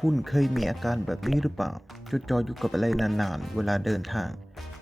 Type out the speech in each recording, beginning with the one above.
คุณเคยมีอาการแบบนี้หรือเปล่าจดจ่ออยู่กับอะไรนานๆ เวลาเดินทาง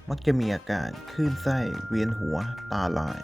มักจะมีอาการคลื่นไส้เวียนหัว ตาลาย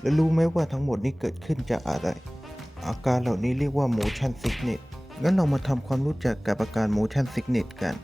และรู้ไหมว่าทั้งหมดนี้เกิดขึ้นจากอะไร อาการเหล่านี้เรียกว่า motion sickness งั้นเรามาทำความรู้จักกับอาการ motion sickness กัน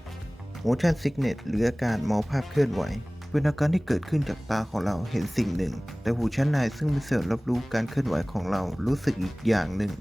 motion sickness หรืออาการเมาภาพเคลื่อนไหวเป็นอาการที่เกิดขึ้นจากตาของเราเห็นสิ่งหนึ่ง แต่หูชั้นในซึ่งเป็นเสื่อมรับรู้การเคลื่อนไหวของเรารู้สึกอีกอย่างหนึ่ง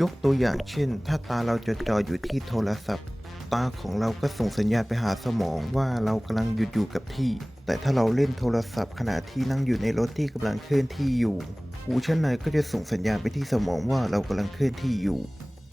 ยกตัวอย่างเช่น ถ้าตาเราจดจ่ออยู่ที่โทรศัพท์ ตาของเราก็ส่งสัญญาณไปหาสมองว่าเรากำลังหยุดอยู่กับที่ แต่ถ้าเราเล่นโทรศัพท์ขณะที่นั่งอยู่ในรถที่กำลังเคลื่อนที่อยู่ หูชั้นในก็จะส่งสัญญาณไปที่สมองว่าเรากำลังเคลื่อนที่อยู่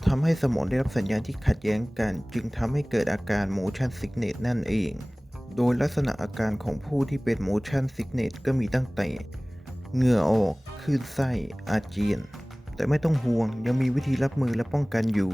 ทำให้สมองได้รับสัญญาณที่ขัดแย้งกัน จึงทำให้เกิดอาการ motion sickness นั่นเอง โดยลักษณะอาการของผู้ที่เป็น motion sickness ก็มีตั้งแต่ เหงื่อออกคลื่นไส้อาเจียน แต่ไม่ต้องห่วงยังมีวิธีรับมือและป้องกันอยู่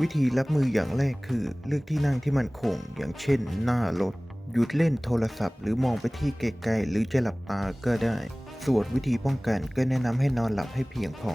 วิธีรับมืออย่างแรกคือ เลือกที่นั่งที่มันคง อย่างเช่น หน้ารถ หยุดเล่นโทรศัพท์ หรือมองไปที่ไกลๆหรือจะหลับตาก็ได้ ส่วนวิธีป้องกันก็แนะนำให้นอนหลับให้เพียงพอ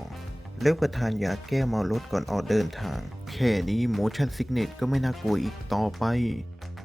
แล้วประทานยาแก้เมารถก่อนออกเดินทาง แค่นี้ motion sickness ก็ไม่น่ากลัวอีกต่อไป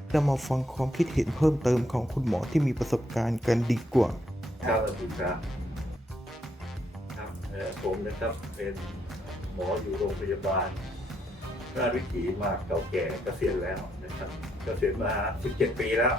เรามาฟังความคิดเห็นเพิ่มเติมของคุณหมอที่มีประสบการณ์กันดีกว่าครับ ผมนะครับเป็นหมออยู่โรงพยาบาลราชวิถีมาเก่าแก่เกษียณแล้วนะครับ เกษียณมา 17 ปีแล้ว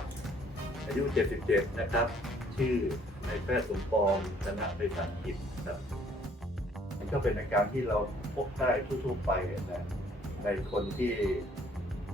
อายุ 77 นะครับ ชื่อนายแพทย์สมปองธนไปสันกิจครับมันก็เป็นอาการที่เราพบได้ทั่วๆไปนะในคนที่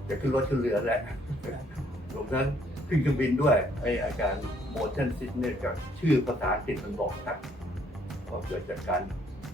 จะขึ้นรถขึ้นเรือแหละรวมทั้งขึ้นเครื่องบินด้วยไออาการ motion sickness กับชื่อภาษาอังกฤษมันบอกครั บว่าเกิดจากการ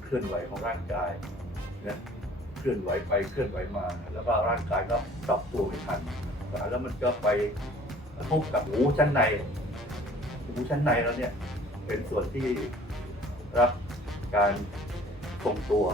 เคลื่อนไหวของร่างกายนะเคลื่อนไหวไปเคลื่อนไหวมา แล้วก็ร่างกายก็ปรับตัวไม่ทันแล้วมันก็ไปกระทบกับหูชั้นในหูชั้นในเราเนี่ยเป็นส่วนที่รับการทรงตัว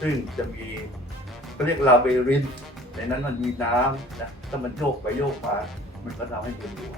ซึ่งจะมีเขาเรียกลาเบรินในนั้นมันมีน้ำนะถ้ามันโยกไปโยกมา มันก็ทำให้มึนหัว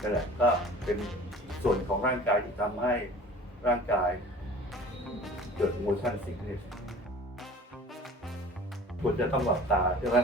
นั่นแหละก็เป็นส่วนของร่างกายที่ทำให้ ร่างกาย เกิด motion sickness ควรจะต้องหลับตาใช่ไหม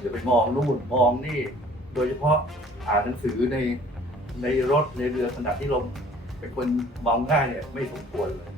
อย่าไปมองนู่นมองนี่ โดยเฉพาะอ่านหนังสือในในรถในเรือขณะที่ลมเป็นคนเมาง่ายเนี่ยไม่สมควรเลย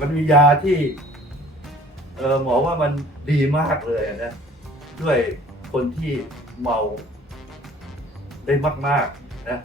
มันมียาที่เออหมอว่ามันดีมากเลยนะ ด้วยคนที่เมาได้มาก ๆ นะ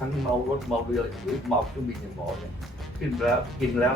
ทั้งเมารถเมาเรือหรือเมาเครื่องบินอย่างหมอเนี่ยขึ้นแล้วกินแล้ว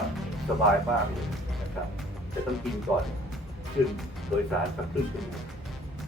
สบายมากเลยนะครับแต่ต้องกินก่อนขึ้นโดยสารสักครึ่งชั่วโมง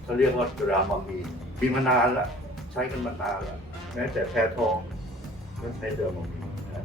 เขาเรียกว่ารามามีนมีมานานละใช้กันมานานละแม้แต่แพทองก็ใช้เดอร์มามีนนะ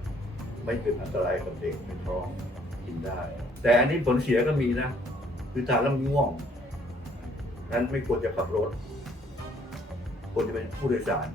ไม่เป็นอันตรายกับเด็กในท้องกินได้ แต่อันนี้ผลเสียก็มีนะ คือทานแล้วง่วงนั้นไม่ควรจะขับรถควรจะเป็นผู้โดยสาร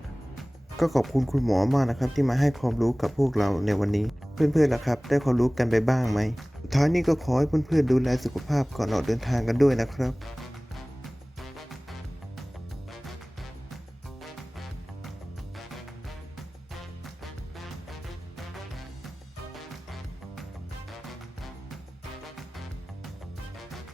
ก็ขอบคุณคุณหมอมากนะครับ ที่มาให้ความรู้กับพวกเราในวันนี้ เพื่อนๆล่ะครับ ได้ความรู้กันไปบ้างไหมสุดท้ายนี้ก็ขอให้เพื่อนๆดูแลสุขภาพก่อนออกเดินทางกันด้วยนะครับ